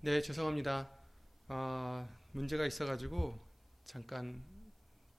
네, 죄송합니다. 아, 문제가 있어가지고 잠깐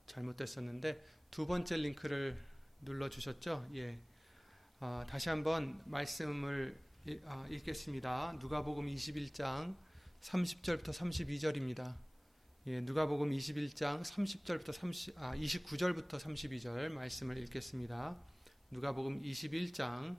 잘못됐었는데 두 번째 링크를 눌러 주셨죠? 예. 아, 다시 한번 말씀을 아, 읽겠습니다. 누가복음 21장 30절부터 32절입니다. 예, 누가복음 21장 30절부터 30, 아, 29절부터 32절 말씀을 읽겠습니다. 누가복음 21장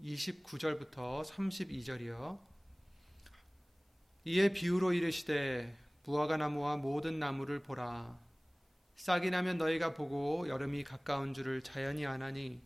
29절부터 32절이요. 이에 비유로 이르시되 무화과 나무와 모든 나무를 보라. 싹이 나면 너희가 보고 여름이 가까운 줄을 자연히 아나니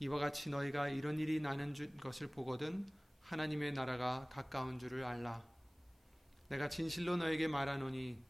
이와 같이 너희가 이런 일이 나는 것을 보거든 하나님의 나라가 가까운 줄을 알라. 내가 진실로 너에게 말하노니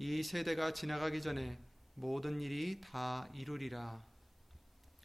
이 세대가 지나가기 전에 모든 일이 다 이루리라.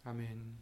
아멘.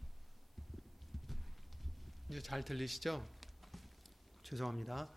이제 잘 들리시죠? 죄송합니다.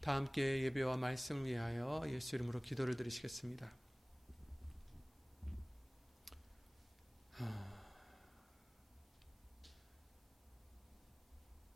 다 함께 예배와 말씀을 위하여 예수 이름으로 기도를 드리시겠습니다.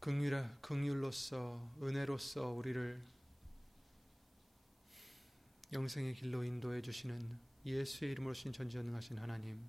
긍휼, 긍휼로서 은혜로서 우리를 영생의 길로 인도해 주시는 예수의 이름으로 신 전지전능하신 하나님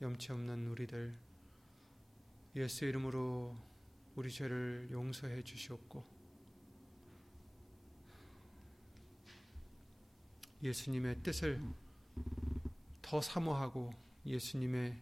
염치 없는 우리들 예수 이름으로 우리 죄를 용서해 주시옵고 예수님의 뜻을 더 사모하고 예수님의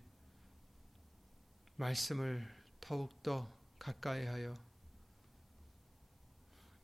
말씀을 더욱더 가까이 하여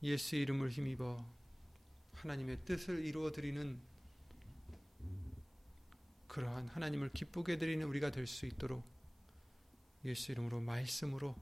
예수 이름을 힘입어 하나님의 뜻을 이루어 드리는 그러한 하나님을 기쁘게 드리는 우리가 될 수 있도록 예수 이름으로 말씀으로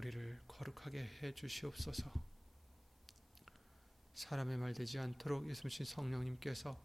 우리를 거룩하게 해 주시옵소서. 사람의 말 되지 않도록 예수님 성령님께서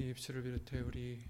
이 입술을 비롯해 우리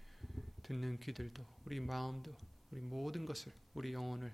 듣는 귀들도 우리 마음도 우리 모든 것을 우리 영혼을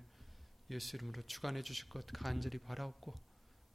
예수 이름으로 주관해 주실 것 간절히 바라옵고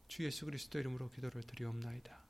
주 예수 그리스도 이름으로 기도를 드리옵나이다.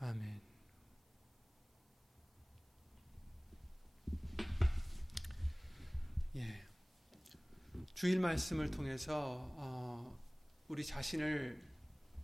아멘. 예. 주일 말씀을 통해서 어, 우리 자신을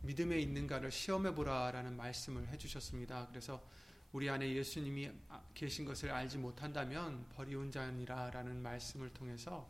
믿음에 있는가를 시험해 보라라는 말씀을 해주셨습니다. 그래서 우리 안에 예수님이 계신 것을 알지 못한다면 버리운 자니라라는 말씀을 통해서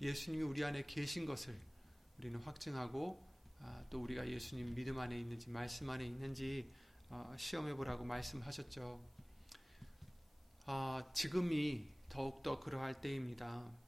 예수님이 우리 안에 계신 것을 우리는 확증하고 아, 또 우리가 예수님 믿음 안에 있는지 말씀 안에 있는지 어, 시험해 보라고 말씀하셨죠. 아, 지금이 더욱더 그러할 때입니다.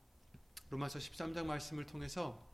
로마서 13장 말씀을 통해서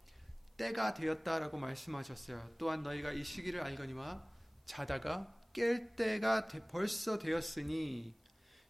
때가 되었다라고 말씀하셨어요. 또한 너희가 이 시기를 알거니와 자다가 깰 때가 벌써 되었으니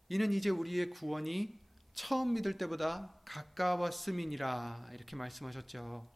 이는 이제 우리의 구원이 처음 믿을 때보다 가까웠음이니라 이렇게 말씀하셨죠.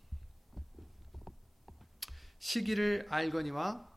시기를 알거니와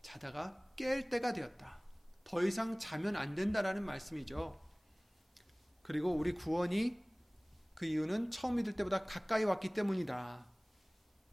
자다가 깰 때가 되었다. 더 이상 자면 안 된다라는 말씀이죠. 그리고 우리 구원이 그 이유는 처음 믿을 때보다 가까이 왔기 때문이다.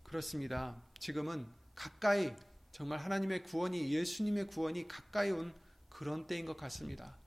그렇습니다. 지금은 가까이 정말 하나님의 구원이 예수님의 구원이 가까이 온 그런 때인 것 같습니다.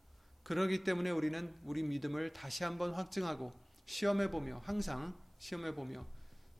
그러기 때문에 우리는 우리 믿음을 다시 한번 확증하고 시험해 보며 항상 시험해 보며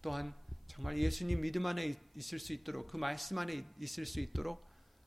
또한 정말 예수님 믿음 안에 있을 수 있도록 그 말씀 안에 있을 수 있도록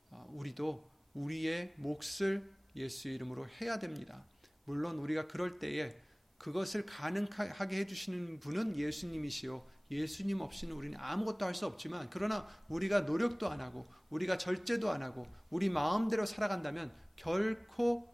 어, 우리도 우리의 몫을 예수 이름으로 해야 됩니다. 물론 우리가 그럴 때에 그것을 가능하게 해주시는 분은 예수님이시요. 예수님 없이는 우리는 아무것도 할 수 없지만, 그러나 우리가 노력도 안 하고, 우리가 절제도 안 하고, 우리 마음대로 살아간다면 결코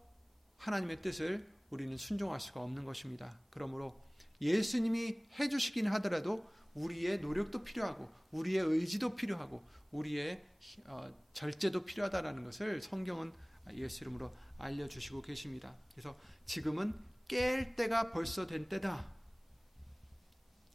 하나님의 뜻을 우리는 순종할 수가 없는 것입니다. 그러므로 예수님이 해주시긴 하더라도 우리의 노력도 필요하고, 우리의 의지도 필요하고, 우리의 어, 절제도 필요하다라는 것을 성경은 예수 이름으로 알려주시고 계십니다. 그래서 지금은 깰 때가 벌써 된 때다.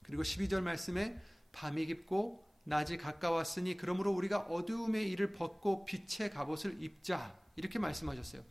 그리고 12절 말씀에 밤이 깊고 낮이 가까웠으니 그러므로 우리가 어두움의 일을 벗고 빛의 갑옷을 입자. 이렇게 말씀하셨어요.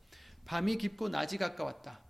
밤이 깊고 낮이 가까웠다.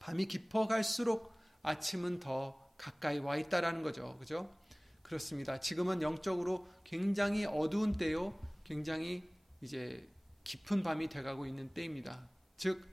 밤이 깊어갈수록 아침은 더 가까이 와 있다라는 거죠. 그죠? 그렇습니다. 지금은 영적으로 굉장히 어두운 때요. 굉장히 이제 깊은 밤이 돼가고 있는 때입니다. 즉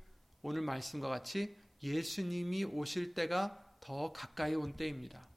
오늘 말씀과 같이 예수님이 오실 때가 더 가까이 온 때입니다.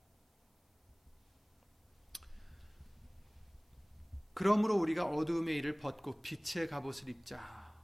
그러므로 우리가 어두움의 일을 벗고 빛의 갑옷을 입자.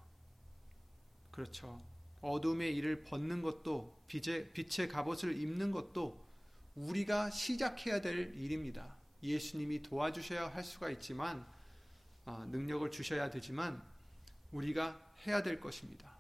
그렇죠. 어둠의 일을 벗는 것도 빛의, 빛의 갑옷을 입는 것도 우리가 시작해야 될 일입니다. 예수님이 도와주셔야 할 수가 있지만 어, 능력을 주셔야 되지만 우리가 해야 될 것입니다.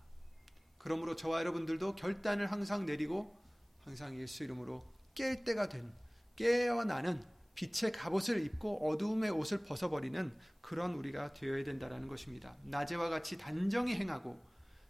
그러므로 저와 여러분들도 결단을 항상 내리고 항상 예수 이름으로 깰 때가 된 깨어나는 빛의 갑옷을 입고 어두움의 옷을 벗어버리는 그런 우리가 되어야 된다는 것입니다. 낮에와 같이 단정히 행하고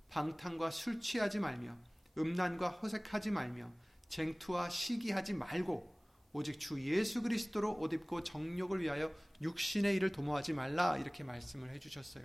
방탕과 술 취하지 말며 음란과 허색하지 말며 쟁투와 시기하지 말고 오직 주 예수 그리스도로 옷 입고 정욕을 위하여 육신의 일을 도모하지 말라 이렇게 말씀을 해주셨어요.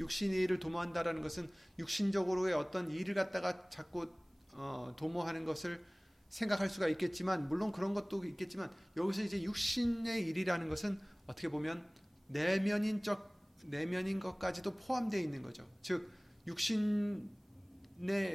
육신의 일을 도모한다라는 것은 육신적으로의 어떤 일을 갖다가 자꾸 어, 도모하는 것을 생각할 수가 있겠지만 물론 그런 것도 있겠지만 여기서 이제 육신의 일이라는 것은 어떻게 보면 내면인적 내면인 것까지도 포함되어 있는 거죠. 즉 육신의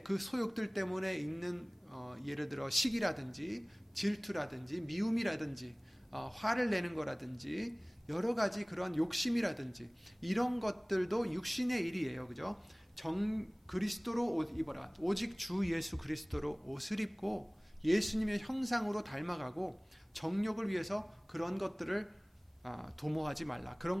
그 소욕들 때문에 있는 어, 예를 들어 시기라든지 질투라든지 미움이라든지 어, 화를 내는 거라든지 여러 가지 그런 욕심이라든지 이런 것들도 육신의 일이에요. 그죠? 정 그리스도로 옷 입어라. 오직 주 예수 그리스도로 옷을 입고 예수님의 형상으로 닮아가고 정욕을 위해서 그런 것들을 아, 도모하지 말라. 그런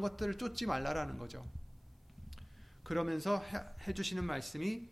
것들을 쫓지 말라라는 거죠. 그러면서 해 주시는 말씀이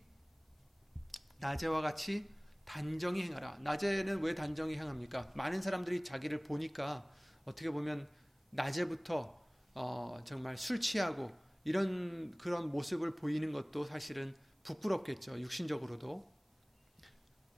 낮에와 같이 단정히 행하라. 낮에는 왜 단정히 행합니까? 많은 사람들이 자기를 보니까 어떻게 보면 낮에부터 어, 정말 술 취하고 이런 그런 모습을 보이는 것도 사실은 부끄럽겠죠. 육신적으로도.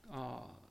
어,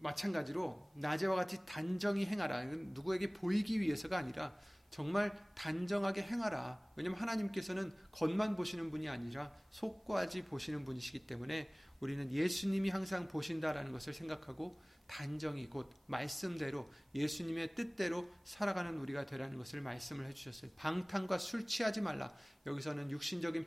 마찬가지로 낮에와 같이 단정히 행하라. 누구에게 보이기 위해서가 아니라 정말 단정하게 행하라. 왜냐하면 하나님께서는 겉만 보시는 분이 아니라 속까지 보시는 분이시기 때문에 우리는 예수님이 항상 보신다라는 것을 생각하고 단정히 곧 말씀대로 예수님의 뜻대로 살아가는 우리가 되라는 것을 말씀을 해주셨어요. 방탕과 술 취하지 말라. 여기서는 육신적인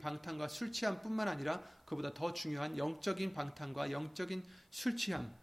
방탕과 술 취함뿐만 아니라 그보다 더 중요한 영적인 방탕과 영적인 술 취함,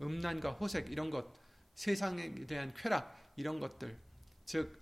음란과 호색 이런 것, 세상에 대한 쾌락 이런 것들, 즉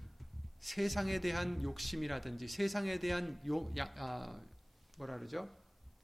세상에 대한 욕심이라든지 세상에 대한 요, 야, 아, 뭐라 그러죠?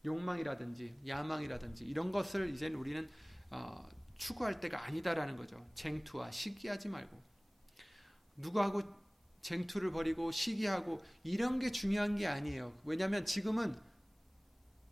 욕망이라든지 야망이라든지 이런 것을 이제 우리는 어, 추구할 때가 아니다라는 거죠. 쟁투와 시기하지 말고 누구하고 쟁투를 벌이고 시기하고 이런 게 중요한 게 아니에요. 왜냐하면 지금은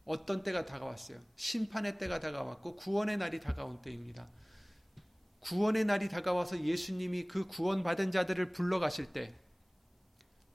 어떤 때가 다가왔어요. 심판의 때가 다가왔고 구원의 날이 다가온 때입니다. 구원의 날이 다가와서 예수님이 그 구원받은 자들을 불러 가실 때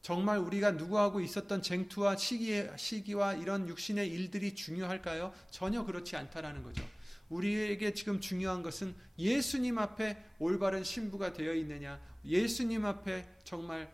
정말 우리가 누구하고 있었던 쟁투와 시기, 시기와 이런 육신의 일들이 중요할까요? 전혀 그렇지 않다라는 거죠. 우리에게 지금 중요한 것은 예수님 앞에 올바른 신부가 되어 있느냐, 예수님 앞에 정말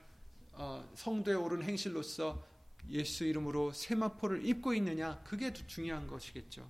어, 성도에 오른 행실로서 예수 이름으로 세마포를 입고 있느냐, 그게 중요한 것이겠죠.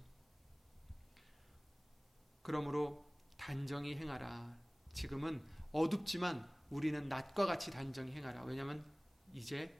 그러므로 단정히 행하라. 지금은 어둡지만 우리는 낮과 같이 단정히 행하라. 왜냐하면 이제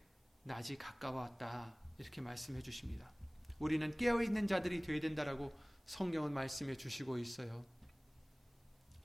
낮이 가까워왔다. 이렇게 말씀해 주십니다. 우리는 깨어 있는 자들이 되어야 된다라고 성경은 말씀해 주시고 있어요.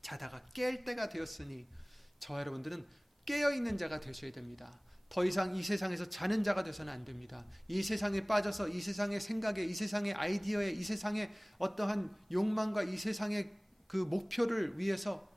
자다가 깰 때가 되었으니 저 여러분들은 깨어 있는 자가 되셔야 됩니다. 더 이상 이 세상에서 자는 자가 되서는 안 됩니다. 이 세상에 빠져서 이 세상의 생각에, 이 세상의 아이디어에, 이 세상의 어떠한 욕망과 이 세상의 그 목표를 위해서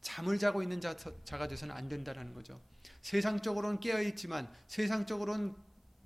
잠을 자고 있는 자, 가 되서는 안 된다는 거죠. 세상적으로는 깨어있지만, 세상적으로는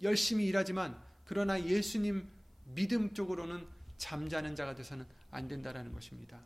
열심히 일하지만, 그러나 예수님 믿음 쪽으로는 잠자는 자가 되서는 안 된다라는 것입니다.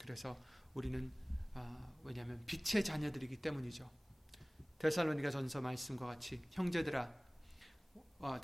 그래서 우리는 아, 왜냐하면 빛의 자녀들이기 때문이죠. 데살로니가 전서 말씀과 같이 형제들아 아,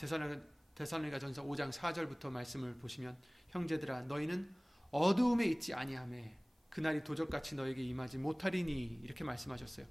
데살로니가 전서 5장 4절부터 말씀을 보시면 형제들아 너희는 어두움에 있지 아니하매 그날이 도적같이 너에게 임하지 못하리니 이렇게 말씀하셨어요.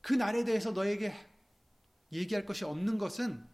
그 날에 대해서 너에게 얘기할 것이 없는 것은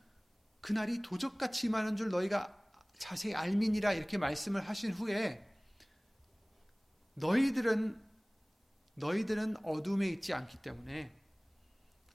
그날이 도적같이 임하는 줄 너희가 자세히 알민이라 이렇게 말씀을 하신 후에 너희들은 너희들은 어둠에 있지 않기 때문에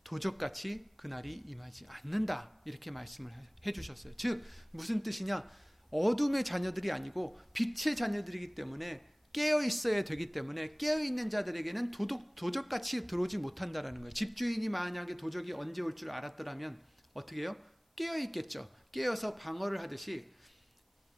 도적같이 그날이 임하지 않는다 이렇게 말씀을 해 주셨어요. 즉 무슨 뜻이냐? 어둠의 자녀들이 아니고 빛의 자녀들이기 때문에 깨어 있어야 되기 때문에 깨어 있는 자들에게는 도둑 도적같이 들어오지 못한다라는 거예요. 집주인이 만약에 도적이 언제 올 줄 알았더라면 어떻게 해요? 깨어 있겠죠. 깨어서 방어를 하듯이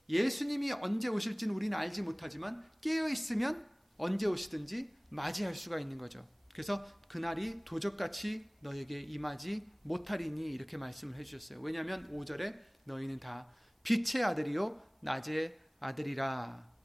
예수님이 언제 오실지는 우리는 알지 못하지만 깨어 있으면 언제 오시든지 맞이할 수가 있는 거죠. 그래서 그날이 도적같이 너에게 임하지 못하리니 이렇게 말씀을 해주셨어요. 왜냐하면 5절에 너희는 다 빛의 아들이요 낮의 아들이라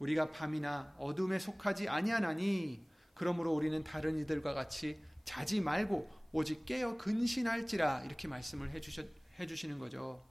우리가 밤이나 어둠에 속하지 아니하나니 그러므로 우리는 다른 이들과 같이 자지 말고 오직 깨어 근신할지라 이렇게 말씀을 해주셔, 해주시는 거죠.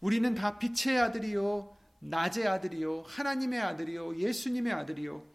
우리는 다 빛의 아들이요 낮의 아들이요 하나님의 아들이요 예수님의 아들이요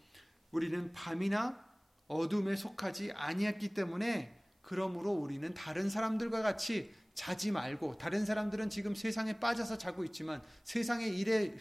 우리는 밤이나 어둠에 속하지 아니했기 때문에 그러므로 우리는 다른 사람들과 같이 자지 말고 다른 사람들은 지금 세상에 빠져서 자고 있지만 세상의 일에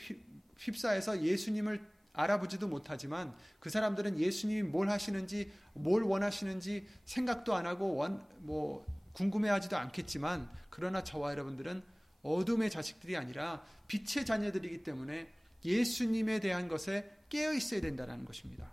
휩싸여서 예수님을 알아보지도 못하지만 그 사람들은 예수님이 뭘 하시는지 뭘 원하시는지 생각도 안 하고 원, 뭐 궁금해하지도 않겠지만 그러나 저와 여러분들은 어둠의 자식들이 아니라 빛의 자녀들이기 때문에 예수님에 대한 것에 깨어 있어야 된다는 것입니다.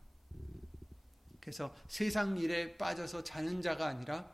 그래서 세상 일에 빠져서 자는 자가 아니라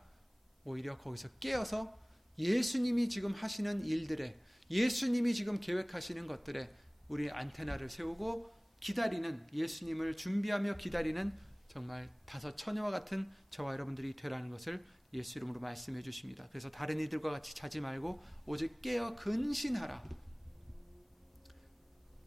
오히려 거기서 깨어서 예수님이 지금 하시는 일들에 예수님이 지금 계획하시는 것들에 우리 안테나를 세우고 기다리는 예수님을 준비하며 기다리는 정말 다섯 처녀와 같은 저와 여러분들이 되라는 것을 예수 이름으로 말씀해 주십니다. 그래서 다른 이들과 같이 자지 말고 오직 깨어 근신하라.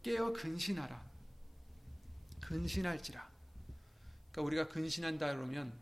깨어 근신하라. 근신할지라. 그러니까 우리가 근신한다 그러면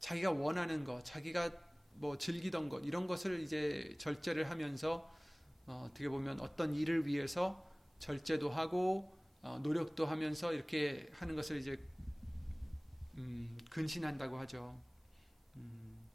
자기가 원하는 것, 자기가 뭐 즐기던 것 이런 것을 이제 절제를 하면서 어, 떻게 보면 어떤 일을 위해서 절제도 하고 어, 노력도 하면서 이렇게 하는 것을 이제 음, 근신한다고 하죠. 음,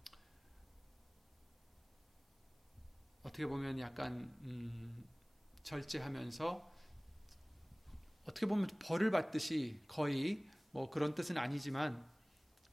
어떻게 보면 약간 음, 절제하면서 어떻게 보면 벌을 받듯이 거의 뭐 그런 뜻은 아니지만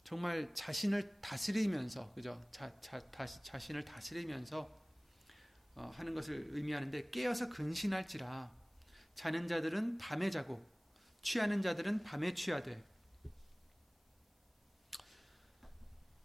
정말 자신을 다스리면서 그죠? 자, 자, 다, 자신을 다스리면서 어, 하는 것을 의미하는데 깨어서 근신할지라 자는 자들은 밤에 자고 취하는 자들은 밤에 취하되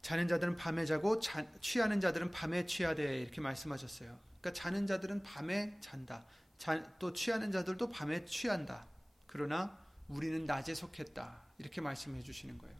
자는 자들은 밤에 자고 자, 취하는 자들은 밤에 취하되 이렇게 말씀하셨어요. 그러니까 자는 자들은 밤에 잔다. 자, 또 취하는 자들도 밤에 취한다. 그러나 우리는 낮에 속했다. 이렇게 말씀해 주시는 거예요.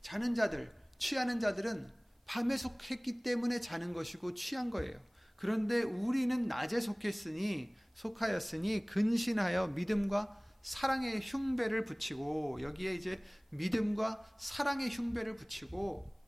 자는 자들, 취하는 자들은 밤에 속했기 때문에 자는 것이고 취한 거예요. 그런데 우리는 낮에 속했으니 속하였으니 근신하여 믿음과 사랑의 흉배를 붙이고 여기에 이제 믿음과 사랑의 흉배를 붙이고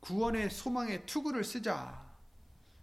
구원의 소망의 투구를 쓰자.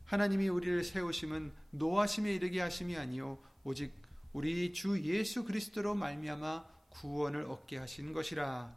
하나님이 우리를 세우심은 노하심에 이르게 하심이 아니요 오직 우리 주 예수 그리스도로 말미암아 구원을 얻게 하신 것이라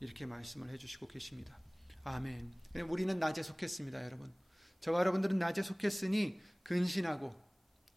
이렇게 말씀을 해주시고 계십니다. 아멘. 우리는 낮에 속했습니다, 여러분. 저와 여러분들은 낮에 속했으니 근신하고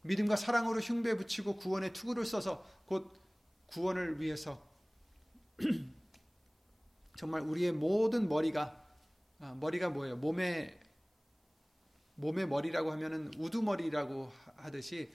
믿음과 사랑으로 흉배 붙이고 구원의 투구를 써서 곧 구원을 위해서 정말 우리의 모든 머리가 아, 머리가 뭐예요? 몸의 몸의 머리라고 하면은 우두머리라고 하듯이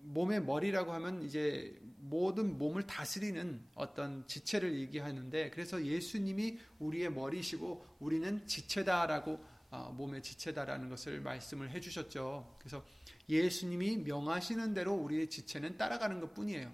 몸의 머리라고 하면 이제 모든 몸을 다스리는 어떤 지체를 얘기하는데 그래서 예수님이 우리의 머리시고 우리는 지체다라고 어, 몸의 지체다라는 것을 말씀을 해주셨죠. 그래서 예수님이 명하시는 대로 우리의 지체는 따라가는 것 뿐이에요.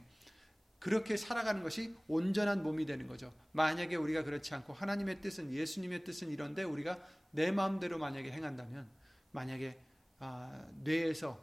그렇게 살아가는 것이 온전한 몸이 되는 거죠. 만약에 우리가 그렇지 않고 하나님의 뜻은 예수님의 뜻은 이런데 우리가 내 마음대로 만약에 행한다면 만약에 아, 뇌에서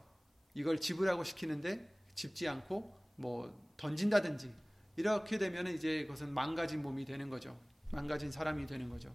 이걸 집으라고 시키는데 집지 않고 뭐 던진다든지 이렇게 되면 이제 그것은 망가진 몸이 되는 거죠. 망가진 사람이 되는 거죠.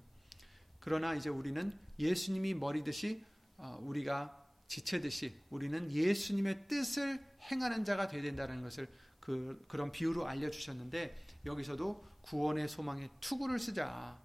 그러나 이제 우리는 예수님이 머리듯이 어, 우리가 지체듯이 우리는 예수님의 뜻을 행하는 자가 되야 된다는 것을 그, 그런 비유로 알려주셨는데 여기서도 구원의 소망에 투구를 쓰자.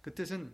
그 뜻은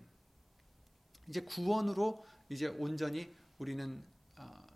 이제 구원으로 이제 온전히 우리는 어,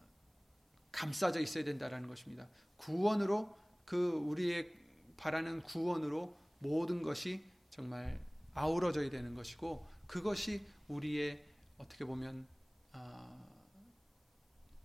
감싸져 있어야 된다라는 것입니다. 구원으로 그 우리의 바라는 구원으로 모든 것이 정말 아우러져야 되는 것이고 그것이 우리의 어떻게 보면 아,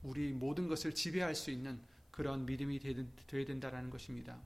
우리 모든 것을 지배할 수 있는 그런 믿음이 되어야 된다라는 것입니다.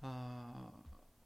아,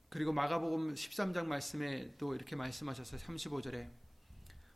그리고 마가복음 13장 말씀에 또 이렇게 말씀하셨어요. 35절에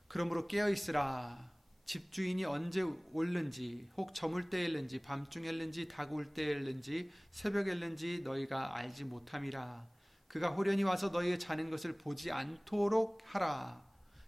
그러므로 깨어 있으라 집주인이 언제 올는지 혹 저물 때일는지 밤중일는지 다구울 때일는지 새벽일는지 너희가 알지 못함이라 그가 호련히 와서 너희의 자는 것을 보지 않도록 하라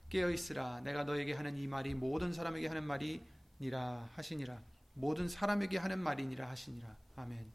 깨어 있으라 내가 너에게 하는 이 말이 모든 사람에게 하는 말이 니라 하시니라 모든 사람에게 하는 말이니라 하시니라 아멘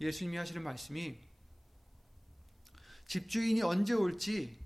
예수님이 하시는 말씀이 집주인이 언제 올지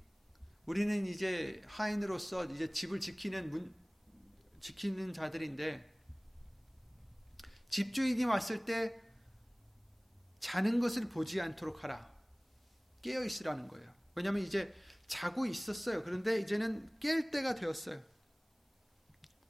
우리는 이제 하인으로서 이제 집을 지키는 문, 지키는 자들인데 집주인이 왔을 때 자는 것을 보지 않도록 하라. 깨어 있으라는 거예요. 왜냐하면 이제 자고 있었어요. 그런데 이제는 깰 때가 되었어요.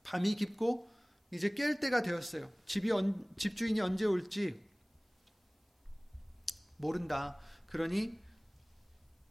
밤이 깊고 이제 깰 때가 되었어요. 집이 언, 집주인이 언제 올지 모른다. 그러니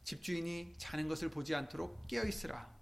집주인이 자는 것을 보지 않도록 깨어 있으라.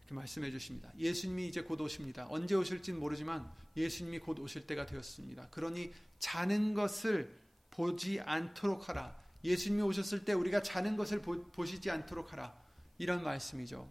이렇게 말씀해 주십니다. 예수님이 이제 곧 오십니다. 언제 오실지는 모르지만 예수님이 곧 오실 때가 되었습니다. 그러니 자는 것을 보지 않도록 하라. 예수님이 오셨을 때 우리가 자는 것을 보, 보시지 않도록 하라. 이런 말씀이죠.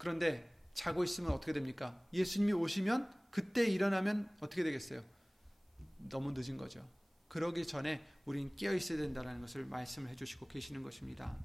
그런데 자고 있으면 어떻게 됩니까? 예수님이 오시면 그때 일어나면 어떻게 되겠어요? 너무 늦은 거죠. 그러기 전에 우린 깨어 있어야 된다는 것을 말씀을 해주시고 계시는 것입니다.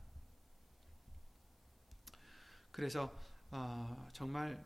그래서 어, 정말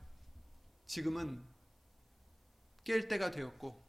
지금은 깰 때가 되었고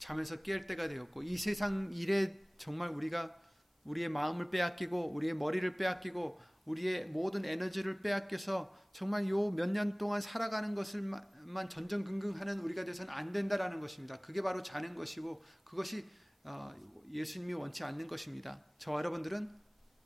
잠에서 깰 때가 되었고 이 세상 일에 정말 우리가 우리의 마음을 빼앗기고 우리의 머리를 빼앗기고 우리의 모든 에너지를 빼앗겨서 정말 요 몇 년 동안 살아가는 것을만 전전긍긍하는 우리가 돼서는 안 된다라는 것입니다. 그게 바로 자는 것이고 그것이 어, 예수님이 원치 않는 것입니다. 저와 여러분들은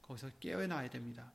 거기서 깨어나야 됩니다.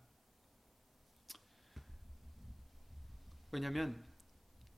왜냐하면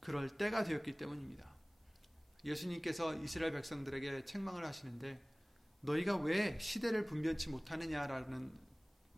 그럴 때가 되었기 때문입니다. 예수님께서 이스라엘 백성들에게 책망을 하시는데 너희가 왜 시대를 분변치 못하느냐라는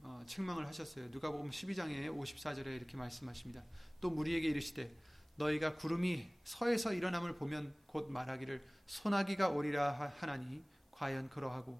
어, 책망을 하셨어요. 누가복음 12장에 54절에 이렇게 말씀하십니다. 또 무리에게 이르시되 너희가 구름이 서에서 일어남을 보면 곧 말하기를 소나기가 오리라 하나니 과연 그러하고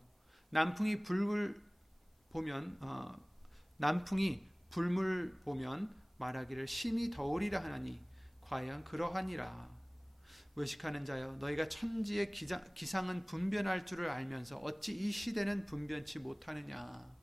남풍이 불을 보면 어, 남풍이 불물 보면 말하기를 심히 더우리라 하나니 과연 그러하니라 외식하는 자여 너희가 천지의 기상은 분변할 줄을 알면서 어찌 이 시대는 분변치 못하느냐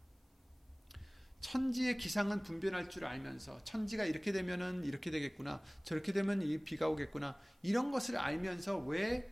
천지의 기상은 분변할 줄 알면서 천지가 이렇게 되면은 이렇게 되겠구나 저렇게 되면 이 비가 오겠구나 이런 것을 알면서 왜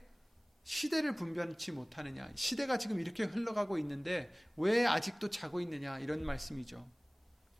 시대를 분변치 못하느냐 시대가 지금 이렇게 흘러가고 있는데 왜 아직도 자고 있느냐 이런 말씀이죠.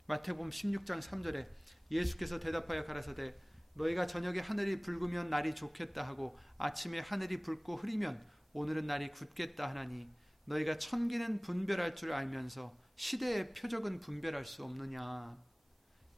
마태복음 16장 3절에 예수께서 대답하여 가라사대 너희가 저녁에 하늘이 붉으면 날이 좋겠다 하고 아침에 하늘이 붉고 흐리면 오늘은 날이 굳겠다 하나니 너희가 천기는 분별할 줄 알면서 시대의 표적은 분별할 수 없느냐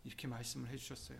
이렇게 말씀을 해주셨어요.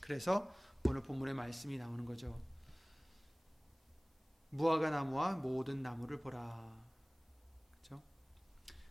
그래서 오늘 본문의 말씀이 나오는 거죠. 무화과 나무와 모든 나무를 보라.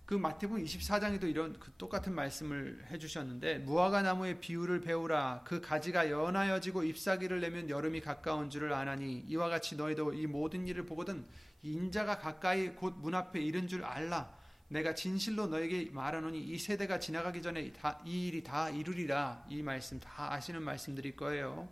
그 마태복음 24장에도 이런 그 똑같은 말씀을 해주셨는데 무화과 나무의 비유를 배우라. 그 가지가 연하여지고 잎사귀를 내면 여름이 가까운 줄을 아나니 이와 같이 너희도 이 모든 일을 보거든 인자가 가까이 곧 문 앞에 이른 줄 알라. 내가 진실로 너에게 말하노니 이 세대가 지나가기 전에 다, 이 일이 다 이루리라. 이 말씀 다 아시는 말씀들일 거예요.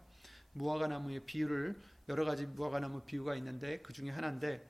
무화과 나무의 비유를 여러 가지 무화과 나무 비유가 있는데 그 중에 하나인데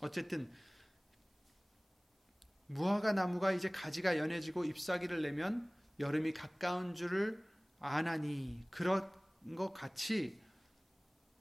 어쨌든 무화과 나무가 이제 가지가 연해지고 잎사귀를 내면 여름이 가까운 줄을 아나니. 그런 것 같이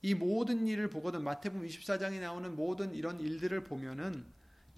이 모든 일을 보거든. 마태복음 24장에 나오는 모든 이런 일들을 보면은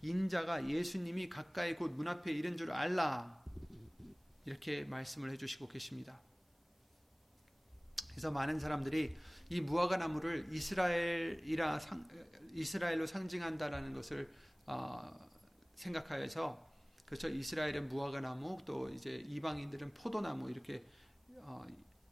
인자가 예수님이 가까이 곧 문 앞에 이른 줄 알라. 이렇게 말씀을 해주시고 계십니다. 그래서 많은 사람들이 이 무화과 나무를 이스라엘이라 상, 이스라엘로 상징한다라는 것을 어, 생각하여서 그렇죠 이스라엘은 무화과 나무 또 이제 이방인들은 포도나무 이렇게 어,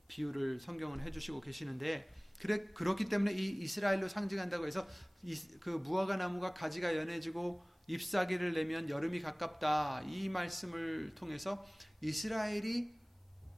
비유를 성경을 해주시고 계시는데 그래 그렇기 때문에 이 이스라엘로 상징한다고 해서 이, 그 무화과 나무가 가지가 연해지고 잎사귀를 내면 여름이 가깝다. 이 말씀을 통해서 이스라엘이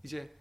이제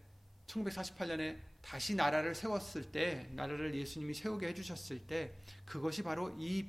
1948년에 다시 나라를 세웠을 때, 나라를 예수님이 세우게 해주셨을 때, 그것이 바로 이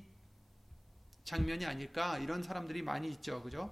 장면이 아닐까 이런 사람들이 많이 있죠, 그죠?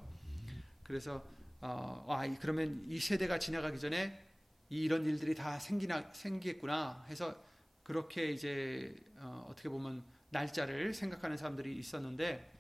그래서 어, 아 그러면 이 세대가 지나가기 전에 이런 일들이 다 생기나 생기겠구나 해서 그렇게 이제 어, 어떻게 보면 날짜를 생각하는 사람들이 있었는데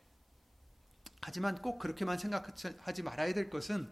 하지만 꼭 그렇게만 생각하지 말아야 될 것은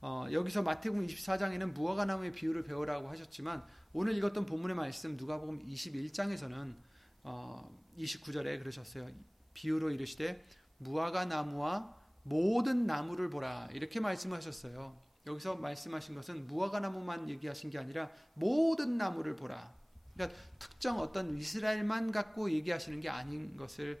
어, 여기서 마태복음 24장에는 무화과 나무의 비유를 배우라고 하셨지만 오늘 읽었던 본문의 말씀 누가복음 21장에서는 어, 29절에 그러셨어요. 비유로 이르시되 무화과 나무와 모든 나무를 보라 이렇게 말씀하셨어요. 여기서 말씀하신 것은 무화과 나무만 얘기하신 게 아니라 모든 나무를 보라. 그러니까 특정 어떤 이스라엘만 갖고 얘기하시는 게 아닌 것을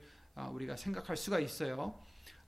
어, 우리가 생각할 수가 있어요.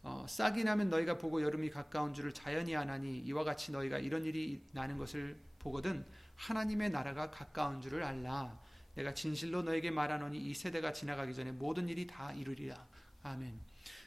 어, 싹이 나면 너희가 보고 여름이 가까운 줄을 자연히 아나니 이와 같이 너희가 이런 일이 나는 것을 보거든 하나님의 나라가 가까운 줄을 알라. 내가 진실로 너에게 말하노니 이 세대가 지나가기 전에 모든 일이 다 이루리라. 아멘.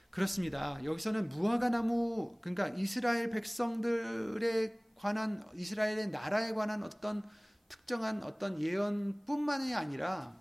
그렇습니다. 여기서는 무화과 나무 그러니까 이스라엘 백성들에 관한 이스라엘의 나라에 관한 어떤 특정한 어떤 예언뿐만이 아니라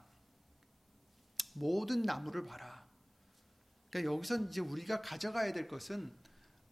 모든 나무를 봐라. 그러니까 여기서 이제 우리가 가져가야 될 것은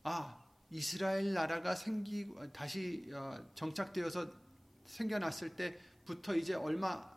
아 이스라엘 나라가 생기 다시 어, 정착되어서 생겨났을 때부터 이제 얼마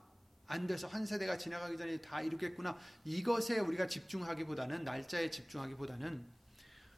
안 돼서 한 세대가 지나가기 전에 다 이루겠구나 이것에 우리가 집중하기보다는 날짜에 집중하기보다는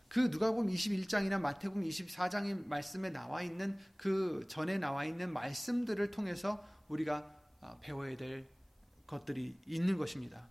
그 누가복음 21장이나 마태복음 24장의 말씀에 나와 있는 그 전에 나와 있는 말씀들을 통해서 우리가 어, 배워야 될 것들이 있는 것입니다.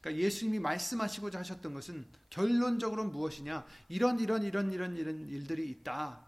그러니까 예수님이 말씀하시고자 하셨던 것은 결론적으로 무엇이냐? 이런 이런 이런 이런 이런 일들이 있다.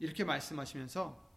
이렇게 말씀하시면서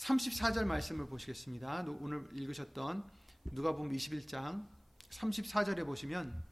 34절 말씀을 보시겠습니다. 오늘 읽으셨던 누가복음 21장 34절에 보시면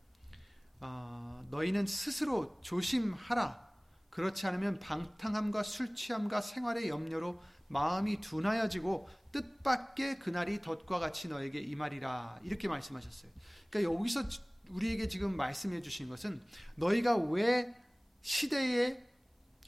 어, 너희는 스스로 조심하라. 그렇지 않으면 방탕함과 술 취함과 생활의 염려로 마음이 둔하여지고 뜻밖의 그날이 덫과 같이 너에게 이 말이라 이렇게 말씀하셨어요. 그러니까 여기서 우리에게 지금 말씀해 주신 것은 너희가 왜 시대에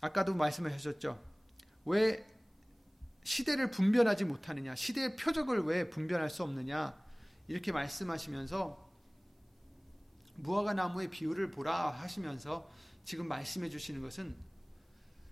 아까도 말씀하셨죠. 왜 시대를 분별하지 못하느냐, 시대의 표적을 왜 분별할 수 없느냐 이렇게 말씀하시면서 무화과 나무의 비유를 보라 하시면서 지금 말씀해 주시는 것은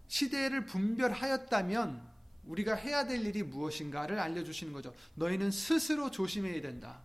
시대를 분별하였다면 우리가 해야 될 일이 무엇인가를 알려주시는 거죠. 너희는 스스로 조심해야 된다.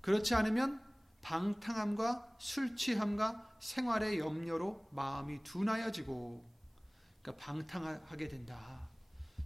그렇지 않으면 방탕함과 술 취함과 생활의 염려로 마음이 둔하여지고 그러니까 방탕하게 된다.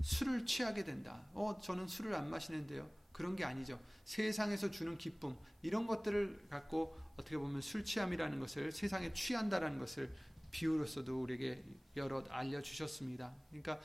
술을 취하게 된다. 어, 저는 술을 안 마시는데요. 그런 게 아니죠. 세상에서 주는 기쁨 이런 것들을 갖고 어떻게 보면 술 취함이라는 것을 세상에 취한다라는 것을 비유로서도 우리에게 여러 알려 주셨습니다. 그러니까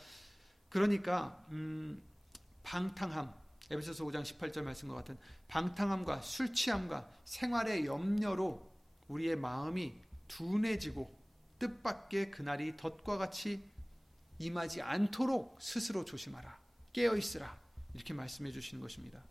그러니까 음, 방탕함 에베소서 5장 18절 말씀과 같은 방탕함과 술 취함과 생활의 염려로 우리의 마음이 둔해지고 뜻밖의 그날이 덫과 같이 임하지 않도록 스스로 조심하라. 깨어 있으라. 이렇게 말씀해 주시는 것입니다.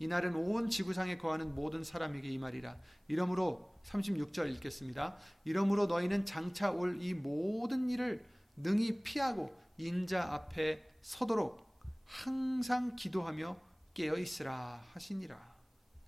이날은 온 지구상에 거하는 모든 사람에게 이 말이라. 이러므로 36절 읽겠습니다. 이러므로 너희는 장차 올 이 모든 일을 능히 피하고 인자 앞에 서도록 항상 기도하며 깨어 있으라 하시니라.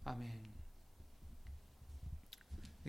아멘.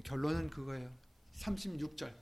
결론은 그거예요. 36절.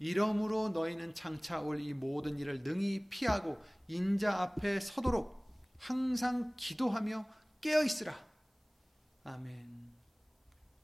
이러므로 너희는 장차 올 이 모든 일을 능히 피하고 인자 앞에 서도록 항상 기도하며 깨어 있으라. 아멘.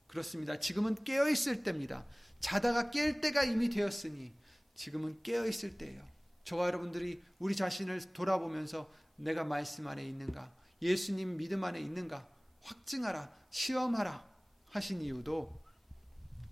그렇습니다. 지금은 깨어 있을 때입니다. 자다가 깰 때가 이미 되었으니 지금은 깨어 있을 때예요. 저와 여러분들이 우리 자신을 돌아보면서 내가 말씀 안에 있는가, 예수님 믿음 안에 있는가 확증하라, 시험하라 하신 이유도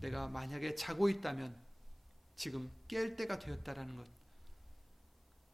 내가 만약에 자고 있다면 지금 깰 때가 되었다라는 것.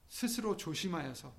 스스로 조심하여서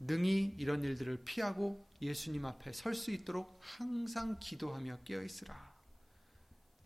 능히 이런 일들을 피하고 예수님 앞에 설 수 있도록 항상 기도하며 깨어 있으라.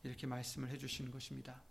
이렇게 말씀을 해 주시는 것입니다.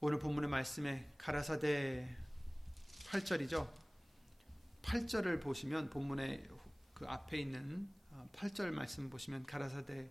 오늘 본문의 말씀에 가라사대 8절이죠. 8절을 보시면 본문의 그 앞에 있는 8절 어, 말씀 보시면 가라사대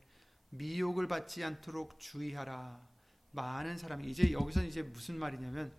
미혹을 받지 않도록 주의하라. 많은 사람이 이제 여기서 이제 무슨 말이냐면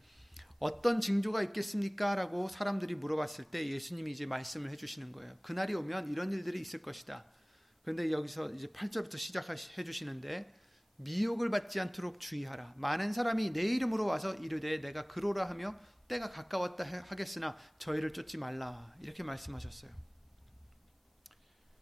어떤 징조가 있겠습니까? 라고 사람들이 물어봤을 때 예수님이 이제 말씀을 해 주시는 거예요. 그날이 오면 이런 일들이 있을 것이다. 그런데 여기서 이제 8절부터 시작해 주시는데 미혹을 받지 않도록 주의하라. 많은 사람이 내 이름으로 와서 이르되 내가 그로라 하며 때가 가까웠다 하겠으나 저희를 쫓지 말라. 이렇게 말씀하셨어요.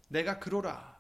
내가 그로라.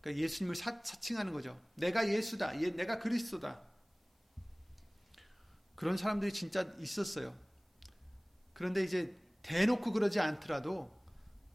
그러니까 예수님을 사, 칭하는 거죠. 내가 예수다. 예, 내가 그리스도다. 그런 사람들이 진짜 있었어요. 그런데 이제 대놓고 그러지 않더라도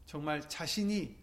정말 자신이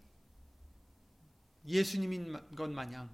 예수님인 것 마냥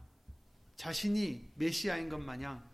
자신이 메시아인 것 마냥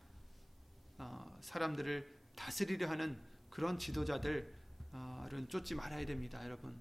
어, 사람들을 다스리려 하는 그런 지도자들은 쫓지 말아야 됩니다, 여러분.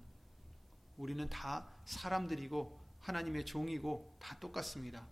우리는 다 사람들이고 하나님의 종이고 다 똑같습니다.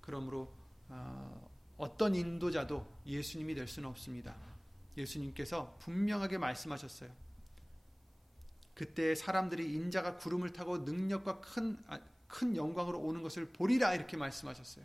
그러므로 어, 어떤 인도자도 예수님이 될 수는 없습니다. 예수님께서 분명하게 말씀하셨어요. 그때 사람들이 인자가 구름을 타고 능력과 큰, 아, 큰 영광으로 오는 것을 보리라 이렇게 말씀하셨어요.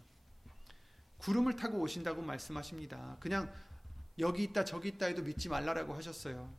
구름을 타고 오신다고 말씀하십니다. 그냥 여기 있다 저기 있다 해도 믿지 말라라고 하셨어요.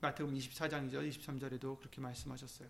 마태복음 24장이죠. 23절에도 그렇게 말씀하셨어요.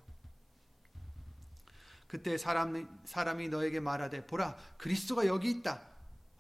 그때 사람, 사람이 너에게 말하되 보라 그리스도가 여기 있다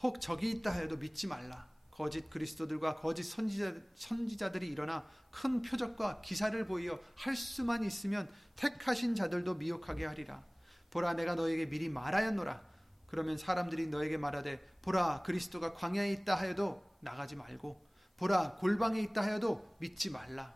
혹 저기 있다 해도 믿지 말라. 거짓 그리스도들과 거짓 선지자, 선지자들이 일어나 큰 표적과 기사를 보이어 할 수만 있으면 택하신 자들도 미혹하게 하리라. 보라 내가 너에게 미리 말하였노라. 그러면 사람들이 너에게 말하되 보라 그리스도가 광야에 있다 하여도 나가지 말고 보라 골방에 있다 하여도 믿지 말라.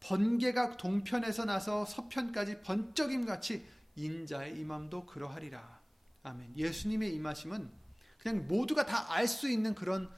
번개가 동편에서 나서 서편까지 번쩍임 같이 인자의 임함도 그러하리라. 아멘. 예수님의 임하심은 그냥 모두가 다 알 수 있는 그런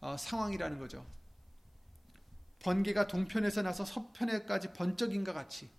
어, 상황이라는 거죠. 번개가 동편에서 나서 서편에까지 번쩍인가 같이.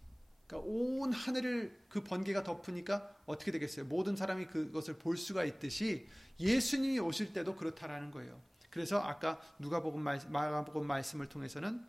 그러니까 온 하늘을 그 번개가 덮으니까 어떻게 되겠어요? 모든 사람이 그것을 볼 수가 있듯이 예수님이 오실 때도 그렇다라는 거예요. 그래서 아까 누가복음 마가복음 말씀을 통해서는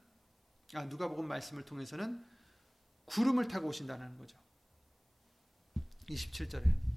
아 누가복음 말씀을 통해서는 구름을 타고 오신다는 거죠. 27절에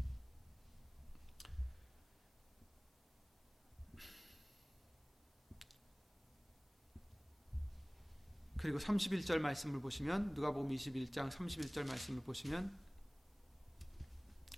그리고 31절 말씀을 보시면 누가복음 21장 31절 말씀을 보시면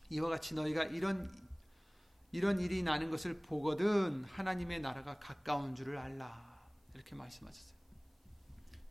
이와 같이 너희가 이런 이런 일이 나는 것을 보거든 하나님의 나라가 가까운 줄을 알라 이렇게 말씀하셨어요.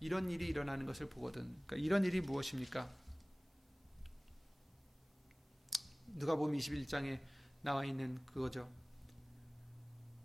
이런 일이 일어나는 것을 보거든. 그러니까 이런 일이 무엇입니까? 누가복음 21장에 나와 있는 그거죠.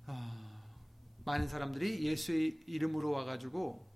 아, 많은 사람들이 예수의 이름으로 와가지고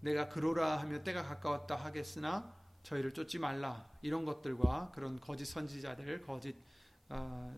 내가 그로라 하며 때가 가까웠다 하겠으나 저희를 쫓지 말라. 이런 것들과 그런 거짓 선지자들 거짓 어,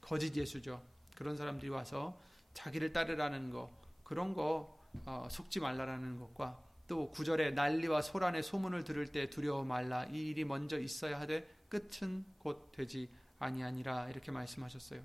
거짓 예수죠. 그런 사람들이 와서 자기를 따르라는 거 그런 거 어, 속지 말라라는 것과 또 구절에 난리와 소란의 소문을 들을 때 두려워 말라. 이 일이 먼저 있어야 하되 끝은 곧 되지 아니하니라 이렇게 말씀하셨어요.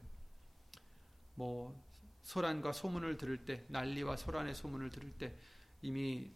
뭐 소란과 소문을 들을 때 난리와 소란의 소문을 들을 때 이미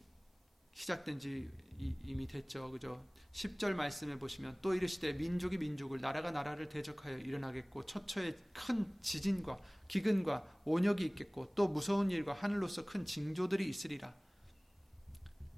시작된 지 이미 됐죠. 그죠? 10절 말씀에 보시면 또 이르시되 민족이 민족을 나라가 나라를 대적하여 일어나겠고 처처에 큰 지진과 기근과 온역이 있겠고 또 무서운 일과 하늘로서 큰 징조들이 있으리라.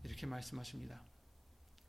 이렇게 말씀하십니다.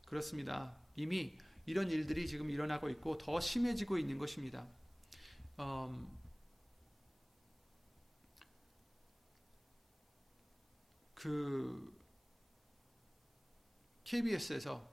그렇습니다. 이미 이런 일들이 지금 일어나고 있고 더 심해지고 있는 것입니다. 음, 그 KBS에서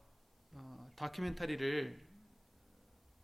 어, 다큐멘터리를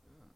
어,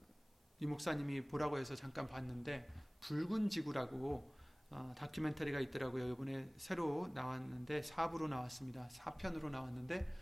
이 목사님이 보라고 해서 잠깐 봤는데 붉은 지구라고 어, 다큐멘터리가 있더라고요. 이번에 새로 나왔는데 4부로 나왔습니다. 4편으로 나왔는데 어,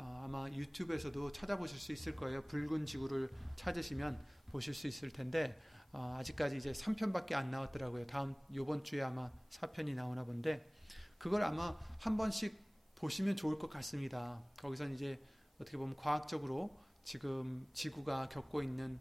아마 유튜브에서도 찾아보실 수 있을 거예요. 붉은 지구를 찾으시면 보실 수 있을 텐데 어, 아직까지 이제 3편밖에 안 나왔더라고요. 다음 요번 주에 아마 4편이 나오나 본데 그걸 아마 한 번씩 보시면 좋을 것 같습니다. 거기서 이제 어떻게 보면 과학적으로 지금 지구가 겪고 있는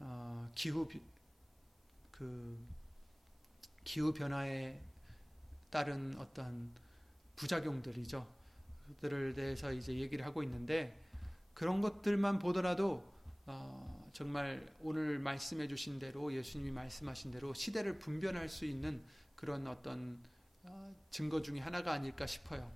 어, 기후 그 기후 변화에 따른 어떤 부작용들이죠. 그들을 대해서 이제 얘기를 하고 있는데 그런 것들만 보더라도 어, 정말 오늘 말씀해 주신 대로 예수님이 말씀하신 대로 시대를 분별할 수 있는 그런 어떤 어, 증거 중에 하나가 아닐까 싶어요.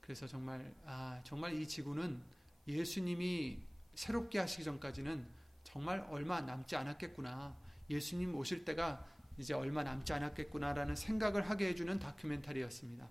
그래서 정말 아 정말 이 지구는 예수님이 새롭게 하시기 전까지는 정말 얼마 남지 않았겠구나. 예수님 오실 때가 이제 얼마 남지 않았겠구나라는 생각을 하게 해주는 다큐멘터리였습니다.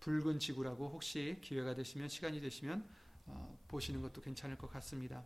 붉은 지구라고 혹시 기회가 되시면 시간이 되시면 어, 보시는 것도 괜찮을 것 같습니다.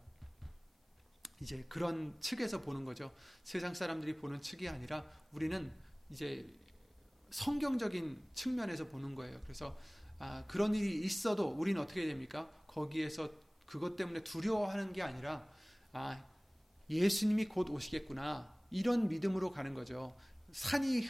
이제 그런 측에서 보는 거죠. 세상 사람들이 보는 측이 아니라 우리는 이제 성경적인 측면에서 보는 거예요. 그래서 아, 그런 일이 있어도 우리는 어떻게 됩니까? 거기에서 그것 때문에 두려워하는 게 아니라 아, 예수님이 곧 오시겠구나 이런 믿음으로 가는 거죠. 산이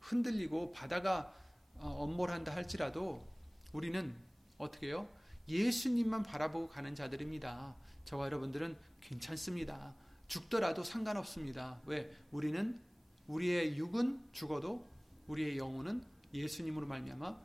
흔들리고 바다가 어, 엄몰한다 할지라도 우리는 어떻게 해요? 예수님만 바라보고 가는 자들입니다. 저와 여러분들은 괜찮습니다. 죽더라도 상관없습니다. 왜? 우리는 우리의 육은 죽어도 우리의 영혼은 예수님으로 말미암아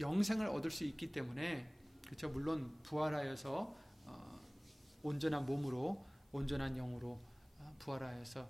영생을 얻을 수 있기 때문에 그렇죠. 물론 부활하여서 어, 온전한 몸으로 온전한 영으로 어, 부활하여서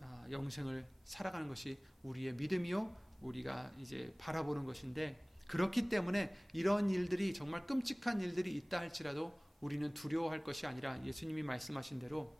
어, 영생을 살아가는 것이 우리의 믿음이요 우리가 이제 바라보는 것인데 그렇기 때문에 이런 일들이 정말 끔찍한 일들이 있다 할지라도 우리는 두려워할 것이 아니라 예수님이 말씀하신 대로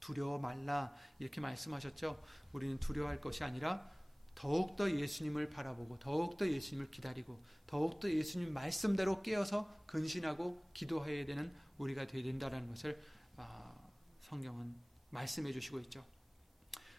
두려워 말라 이렇게 말씀하셨죠. 우리는 두려워할 것이 아니라 더욱더 예수님을 바라보고 더욱더 예수님을 기다리고 더욱더 예수님 말씀대로 깨어서 근신하고 기도해야 되는 우리가 되어야 된다는 것을 아, 성경은 말씀해 주시고 있죠.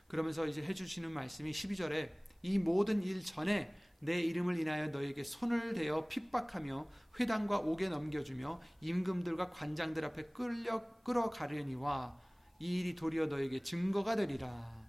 그러면서 이제 해주시는 말씀이 12절에 이 모든 일 전에 내 이름을 인하여 너에게 손을 대어 핍박하며 회당과 옥에 넘겨주며 임금들과 관장들 앞에 끌려 끌어가려니와 이 일이 도리어 너에게 증거가 되리라.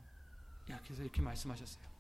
그래서 이렇게 말씀하셨어요.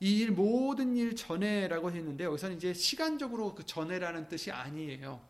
이 일 모든 일 전에라고 했는데 여기서는 이제 시간적으로 그 전에라는 뜻이 아니에요.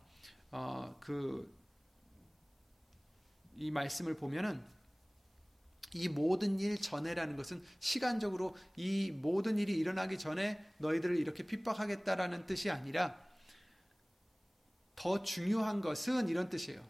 어, 그 이 말씀을 보면은 이 모든 일 전에라는 것은 시간적으로 이 모든 일이 일어나기 전에 너희들을 이렇게 핍박하겠다라는 뜻이 아니라 더 중요한 것은 이런 뜻이에요.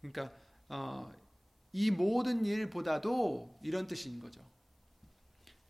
그러니까 어, 이 모든 일보다도 이런 뜻인 거죠.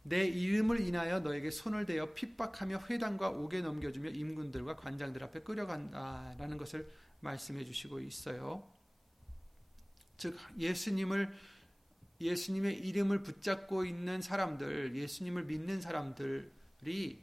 내 이름을 인하여 너에게 손을 대어 핍박하며 회당과 옥에 넘겨주며 임군들과 관장들 앞에 끌어간다라는 것을 말씀해 주시고 있어요. 즉 예수님을 예수님의 이름을 붙잡고 있는 사람들, 예수님을 믿는 사람들이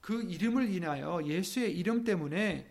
그 이름을 인하여 예수의 이름 때문에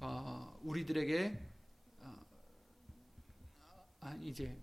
어, 우리들에게 어, 아, 이제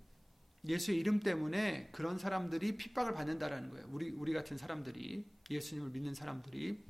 예수의 이름 때문에 그런 사람들이 핍박을 받는다라는 거예요. 우리 우리 같은 사람들이 예수님을 믿는 사람들이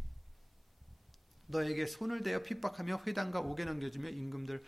너에게 손을 대어 핍박하며 회당과 옥에 넘겨주며 임금들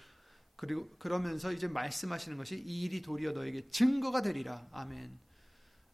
그리고 그러면서 이제 말씀하시는 것이 이 일이 도리어 너에게 증거가 되리라. 아멘.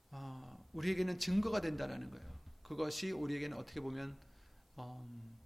어, 우리에게는 증거가 된다라는 거예요. 그것이 우리에게는 어떻게 보면 음,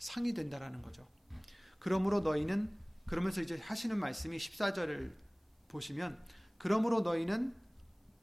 상이 된다라는 거죠. 그러므로 너희는 그러면서 이제 하시는 말씀이 14절을 보시면 그러므로 너희는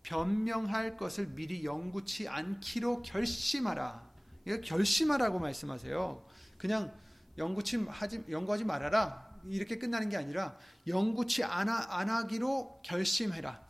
변명할 것을 미리 영구치 않기로 결심하라. 이거 결심하라고 말씀하세요. 그냥 영구치 하지 영구하지 말아라. 이렇게 끝나는 게 아니라 영구치 안, 안 하기로 결심해라.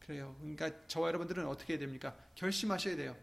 그래요. 그러니까 저와 여러분들은 어떻게 해야 됩니까? 결심하셔야 돼요.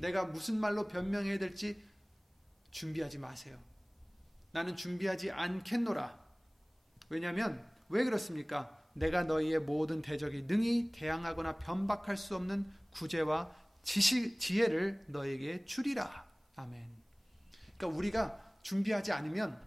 내가 무슨 말로 변명해야 될지 준비하지 마세요. 나는 준비하지 않겠노라. 왜냐하면 왜 그렇습니까? 내가 너희의 모든 대적이 능히 대항하거나 변박할 수 없는 구제와 지시, 지혜를 너에게 주리라. 아멘. 그러니까 우리가 준비하지 않으면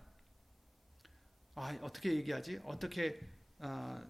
아, 어떻게 얘기하지? 어떻게 어,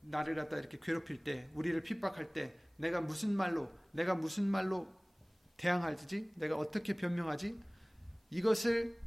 나를 갖다 이렇게 괴롭힐 때, 우리를 핍박할 때, 내가 무슨 말로, 내가 무슨 말로 대항하지? 내가 어떻게 변명하지? 이것을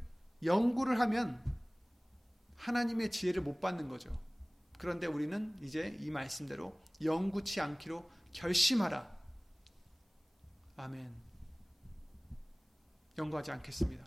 연구를 하면 하나님의 지혜를 못 받는 거죠. 그런데 우리는 이제 이 말씀대로 영구치 않기로 결심하라. 아멘. 영구하지 않겠습니다.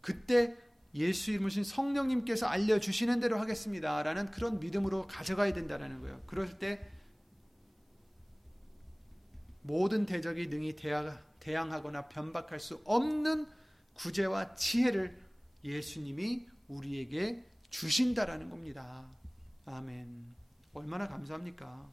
그때 예수 이름으신 성령님께서 알려주시는 대로 하겠습니다. 라는 그런 믿음으로 가져가야 된다는 거예요. 그럴 때 모든 대적이 능히 대항하거나 변박할 수 없는 구제와 지혜를 예수님이 우리에게 주신다라는 겁니다. 아멘. 얼마나 감사합니까?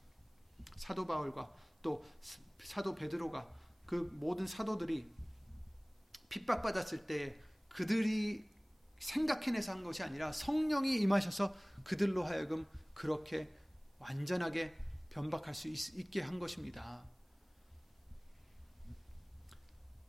사도 바울과 또 사도 베드로가 그 모든 사도들이 핍박받았을 때 그들이 생각해내서 한 것이 아니라 성령이 임하셔서 그들로 하여금 그렇게 완전하게 변박할 수 있, 게 한 것입니다.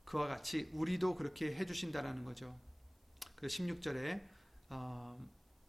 그와 같이 우리도 그렇게 해주신다라는 거죠. 그 16절에 어,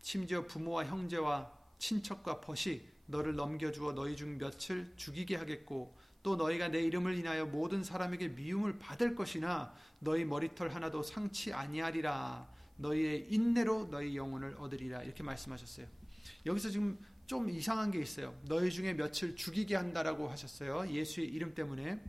심지어 부모와 형제와 친척과 벗이 너를 넘겨주어 너희 중 몇을 죽이게 하겠고 또 너희가 내 이름을 인하여 모든 사람에게 미움을 받을 것이나 너희 머리털 하나도 상치 아니하리라 너희의 인내로 너희 영혼을 얻으리라 이렇게 말씀하셨어요. 여기서 지금 좀 이상한 게 있어요. 너희 중에 며칠 죽이게 한다라고 하셨어요. 예수의 이름 때문에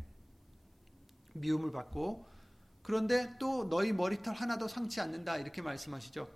미움을 받고 그런데 또 너희 머리털 하나도 상치 않는다 이렇게 말씀하시죠.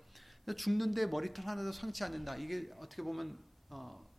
죽는데 머리털 하나도 상치 않는다. 이게 어떻게 보면 어,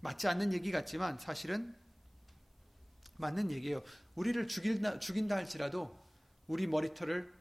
맞지 않는 얘기 같지만 사실은 맞는 얘기예요. 우리를 죽인다, 죽인다 할지라도 우리 머리털을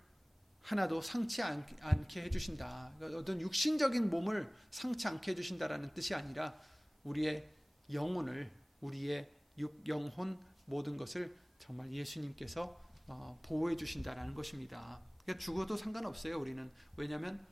하나도 상치 않게 해주신다. 그러니까 어떤 육신적인 몸을 상치 않게 해주신다라는 뜻이 아니라 우리의 영혼을, 우리의 육, 영혼 모든 것을 정말 예수님께서 어, 보호해 주신다라는 것입니다. 그러니까 죽어도 상관없어요. 우리는 왜냐하면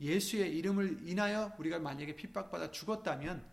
예수의 이름을 인하여 우리가 만약에 핍박받아 죽었다면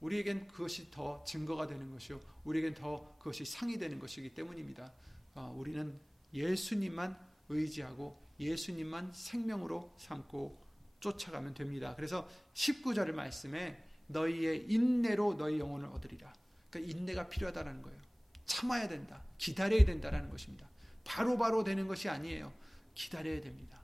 우리에겐 그것이 더 증거가 되는 것이요. 우리에겐 더 그것이 상이 되는 것이기 때문입니다. 어, 우리는 예수님만 의지하고 예수님만 생명으로 삼고 쫓아가면 됩니다. 그래서 19절의 말씀에 너희의 인내로 너희 영혼을 얻으리라. 그러니까 인내가 필요하다는 거예요. 참아야 된다. 기다려야 된다는 것입니다. 바로바로 바로 되는 것이 아니에요. 기다려야 됩니다.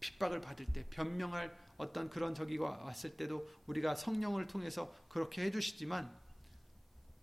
핍박을 받을 때 변명할 어떤 그런 저기가 왔을 때도 우리가 성령을 통해서 그렇게 해주시지만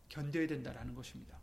견뎌야 된다라는 것입니다.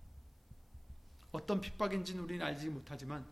어떤 핍박인지는 우리는 알지 못하지만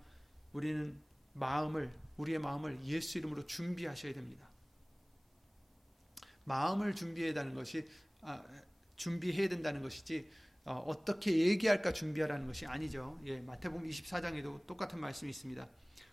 우리는 마음을 우리의 마음을 예수 이름으로 준비하셔야 됩니다. 마음을 준비해야 되는 것이 아, 준비해야 된다는 것이지 어, 떻게 얘기할까 준비하라는 것이 아니죠. 예, 마태복음 24장에도 똑같은 말씀이 있습니다.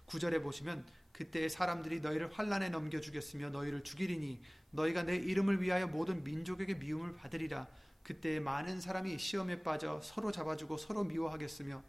9절에 보시면 그때 사람들이 너희를 환란에 넘겨 주겠으며 너희를 죽이리니 너희가 내 이름을 위하여 모든 민족에게 미움을 받으리라. 그때 많은 사람이 시험에 빠져 서로 잡아주고 서로 미워하겠으며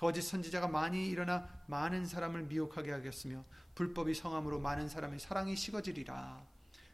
거짓 선지자가 많이 일어나 많은 사람을 미혹하게 하겠으며 불법이 성함으로 많은 사람의 사랑이 식어지리라.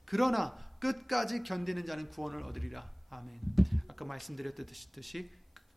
그러나 끝까지 견디는 자는 구원을 얻으리라. 아멘. 아까 말씀드렸듯이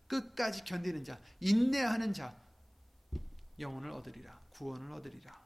끝까지 견디는 자, 인내하는 자 영혼을 얻으리라. 구원을 얻으리라.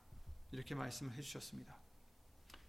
이렇게 말씀을 해 주셨습니다.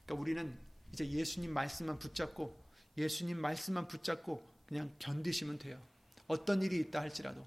그러니까 우리는 이제 예수님 말씀만 붙잡고 예수님 말씀만 붙잡고 그냥 견디시면 돼요. 어떤 일이 있다 할지라도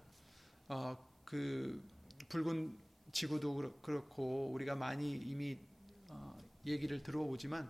어, 그 붉은 지구도 그렇고 우리가 많이 이미 어, 얘기를 들어오지만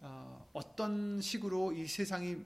어, 어떤 식으로 이 세상이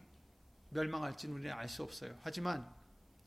멸망할지는 우리는 알 수 없어요. 하지만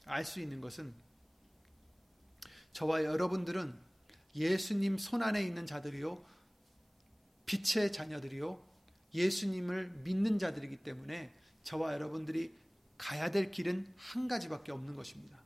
알 수 있는 것은 저와 여러분들은 예수님 손 안에 있는 자들이요 빛의 자녀들이요 예수님을 믿는 자들이기 때문에 저와 여러분들이 가야 될 길은 한 가지밖에 없는 것입니다.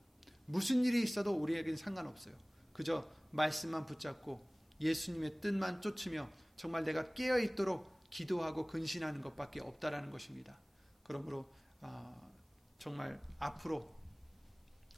무슨 일이 있어도 우리에겐 상관없어요. 그저 말씀만 붙잡고 예수님의 뜻만 쫓으며 정말 내가 깨어 있도록 기도하고 근신하는 것밖에 없다라는 것입니다. 그러므로 어, 정말 앞으로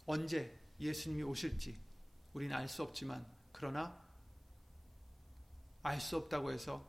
언제 예수님이 오실지 우리는 알 수 없지만 그러나 알 수 없다고 해서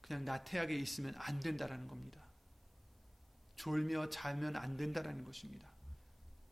그냥 나태하게 있으면 안 된다라는 겁니다. 졸며 자면 안 된다라는 것입니다.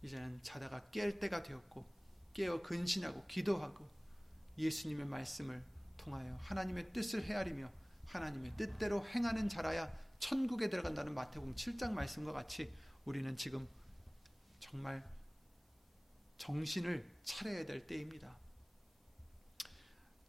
이제는 자다가 깰 때가 되었고 깨어 근신하고 기도하고 예수님의 말씀을 통하여 하나님의 뜻을 헤아리며 하나님의 뜻대로 행하는 자라야 천국에 들어간다는 마태복음 7장 말씀과 같이 우리는 지금 정말 정신을 차려야 될 때입니다.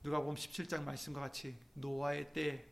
누가복음 17장 말씀과 같이 노아의 때에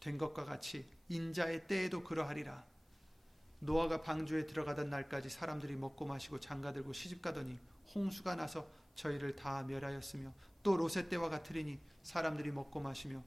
된 것과 같이 인자의 때에도 그러하리라. 노아가 방주에 들어가던 날까지 사람들이 먹고 마시고 장가들고 시집가더니 홍수가 나서 저희를 다 멸하였으며 또 롯의 때와 같으리니 사람들이 먹고 마시며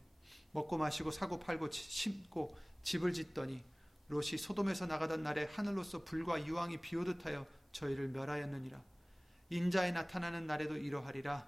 먹고 마시고 사고 팔고 심고 집을 짓더니 롯이 소돔에서 나가던 날에 하늘로서 불과 유황이 비오듯 하여 저희를 멸하였느니라. 인자에 나타나는 날에도 이러하리라.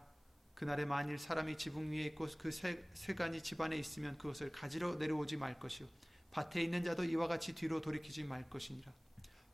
그날에 만일 사람이 지붕 위에 있고 그 세간이 집안에 있으면 그것을 가지러 내려오지 말 것이요 밭에 있는 자도 이와 같이 뒤로 돌이키지 말 것이니라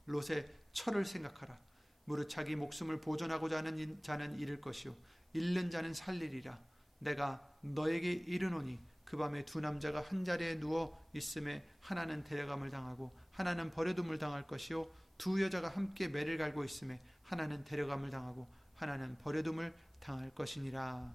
롯의 철을 생각하라 무릇 자기 목숨을 보존하고자 하는 자는 잃을 것이요 잃는 자는 살리리라 내가 너에게 이르노니 그 밤에 두 남자가 한 자리에 누워 있음에 하나는 데려감을 당하고 하나는 버려둠을 당할 것이요 두 여자가 함께 매를 갈고 있음에 하나는 데려감을 당하고 하나는 버려둠을 당할 것이니라.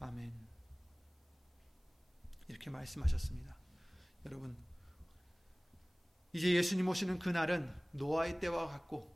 아멘. 이렇게 말씀하셨습니다. 여러분, 이제 예수님 오시는 그날은 노아의 때와 같고,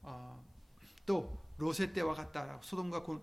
어, 또 롯의 때와 같다. 소돔과 고,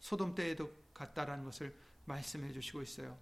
소돔 때에도 같다라는 것을 말씀해 주시고 있어요.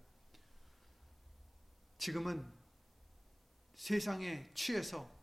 지금은 세상에 취해서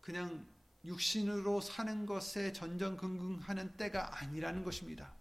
그냥 육신으로 사는 것에 전전긍긍하는 때가 아니라는 것입니다.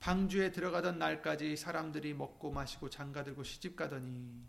방주에 들어가던 날까지 사람들이 먹고 마시고 장가들고 시집 가더니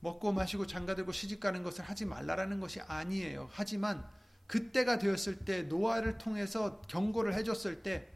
먹고 마시고 장가들고 시집 가는 것을 하지 말라라는 것이 아니에요. 하지만 그때가 되었을 때 노아를 통해서 경고를 해줬을 때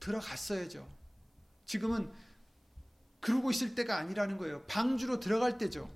들어갔어야죠. 지금은 그러고 있을 때가 아니라는 거예요. 방주로 들어갈 때죠.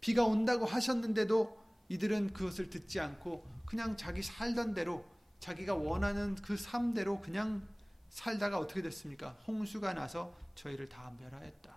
비가 온다고 하셨는데도 이들은 그것을 듣지 않고 그냥 자기 살던 대로 자기가 원하는 그 삶대로 그냥 살다가 어떻게 됐습니까? 홍수가 나서 저희를 다 멸하였다.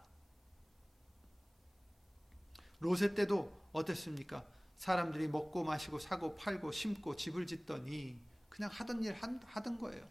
로세 때도 어땠습니까? 사람들이 먹고 마시고 사고 팔고 심고 집을 짓더니 그냥 하던 일 하던 거예요.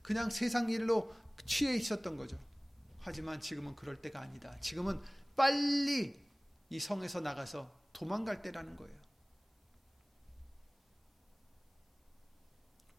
그냥 세상 일로 취해 있었던 거죠. 하지만 지금은 그럴 때가 아니다. 지금은 빨리 이 성에서 나가서 도망갈 때라는 거예요.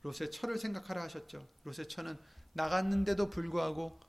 롯의 처를 생각하라 하셨죠. 롯의 처는 나갔는데도 불구하고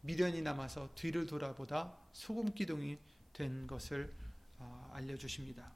미련이 남아서 뒤를 돌아보다 소금 기둥이 된 것을 아, 알려주십니다.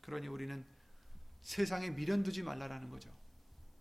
그러니 우리는 세상에 미련 두지 말라라는 거죠.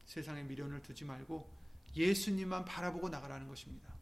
세상에 미련을 두지 말고 예수님만 바라보고 나가라는 것입니다.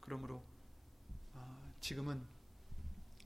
그러므로 아, 지금은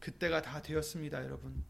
그때가 다 되었습니다, 여러분.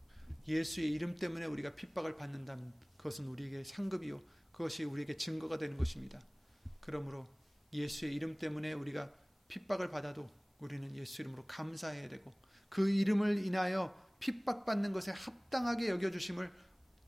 예수의 이름 때문에 우리가 핍박을 받는다면 그것은 우리에게 상급이요. 그것이 우리에게 증거가 되는 것입니다. 그러므로 예수의 이름 때문에 우리가 핍박을 받아도 우리는 예수 이름으로 감사해야 되고 그 이름을 인하여 핍박받는 것에 합당하게 여겨주심을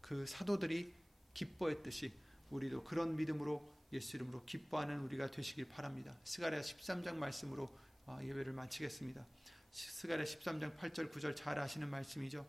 그 사도들이 기뻐했듯이 우리도 그런 믿음으로 예수 이름으로 기뻐하는 우리가 되시길 바랍니다. 스가랴 13장 말씀으로 아, 예배를 마치겠습니다. 스가랴 13장 8절 9절 잘 아시는 말씀이죠.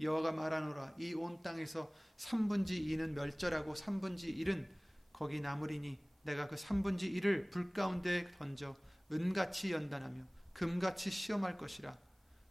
여호와가 말하노라 이 온 땅에서 3분지 2는 멸절하고 3분지 1은 거기 남으리니 내가 그 3분지 1을 불 가운데 던져 은같이 연단하며 금같이 시험할 것이라.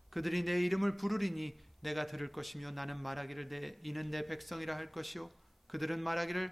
그들이 내 이름을 부르리니 내가 들을 것이며 나는 말하기를 내 이는 내 백성이라 할 것이요. 그들은 말하기를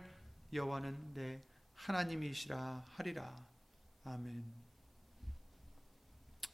여호와는 내 하나님이시라 하리라. 아멘.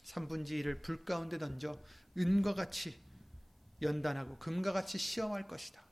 3분지 1을 불 가운데 던져 은과 같이 연단하고 금과 같이 시험할 것이다.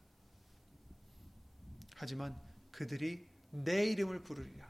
하지만 그들이 내 이름을 부르리라.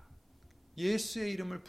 예수의 이름을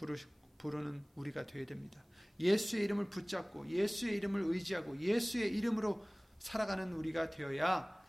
부르는 우리가 되어야 됩니다. 예수의 이름을 붙잡고 예수의 이름을 의지하고 예수의 이름으로 살아가는 우리가 되어야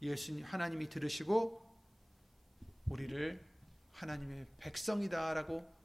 예수님 하나님이 들으시고 우리를 하나님의 백성이다라고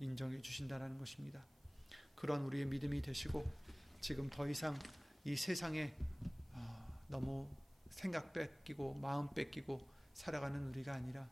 인정해 주신다라는 것입니다. 그런 우리의 믿음이 되시고 지금 더 이상 이 세상에 아, 너무 생각 뺏기고 마음 뺏기고 살아가는 우리가 아니라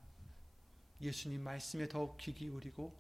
예수님 말씀에 더욱 귀 기울이고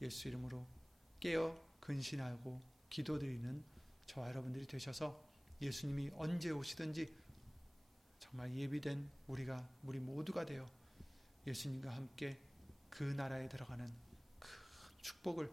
예수 이름으로 깨어 근신하고 기도드리는 저와 여러분들이 되셔서 예수님이 언제 오시든지 정말 예비된 우리가 우리 모두가 되어 예수님과 함께 그 나라에 들어가는 큰 축복을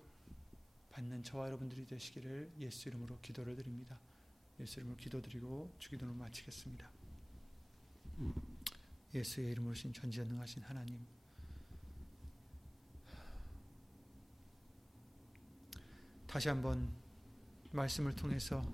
받는 저와 여러분들이 되시기를 예수 이름으로 기도를 드립니다. 예수 이름으로 기도드리고 주기도를 마치겠습니다. 예수의 이름으로 신 전지전능하신 하나님 다시 한번 말씀을 통해서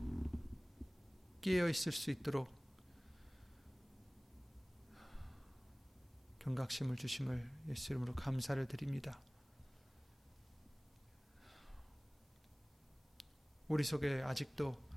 깨어 있을 수 있도록 경각심을 주심을 예수 이름으로 감사를 드립니다. 우리 속에 아직도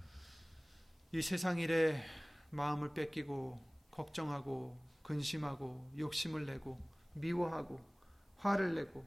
이 세상 일에 마음을 뺏기고 걱정하고 근심하고 욕심을 내고 미워하고 화를 내고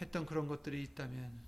했던 그런 것들이 있다면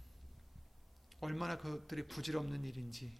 얼마나 그것들이 부질없는 일인지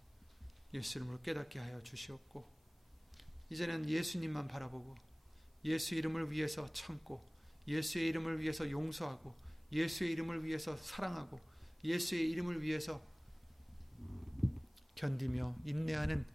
예수 이름으로 깨닫게 하여 주시옵고 이제는 예수님만 바라보고 예수 이름을 위해서 참고 예수의 이름을 위해서 용서하고 예수의 이름을 위해서 사랑하고 예수의 이름을 위해서 견디며 인내하는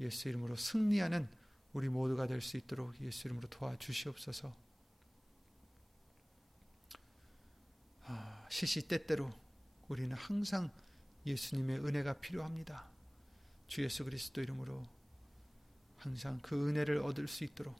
예수 이름으로 승리하는 우리 모두가 될 수 있도록 예수 이름으로 도와주시옵소서. 아, 시시때때로 우리는 항상 예수님의 은혜가 필요합니다. 주 예수 그리스도 이름으로 항상 그 은혜를 얻을 수 있도록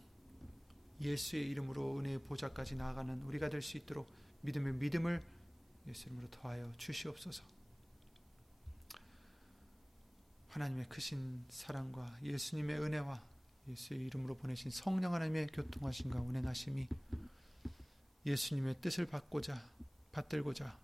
예수의 이름으로 은혜의 보좌까지 나아가는 우리가 될 수 있도록 믿음의 믿음을 예수 이름으로 더하여 주시옵소서. 하나님의 크신 사랑과 예수님의 은혜와 예수의 이름으로 보내신 성령 하나님의 교통하심과 운행하심이 예수님의 뜻을 받고자 받들고자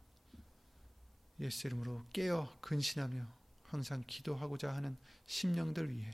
예수 이름으로 깨어 근신하며 항상 기도하고자 하는 심령들 위해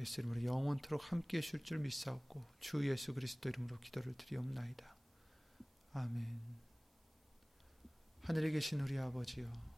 예수 이름으로 영원토록 함께 해줄 줄 믿사옵고 주 예수 그리스도 이름으로 기도를 드리옵나이다. 아멘 하늘에 계신 우리 아버지여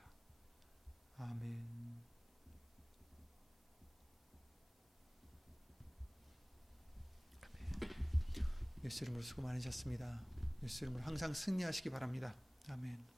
아멘 예수 이름으로 수고 많으셨습니다. 예수 이름으로 항상 승리하시기 바랍니다. 아멘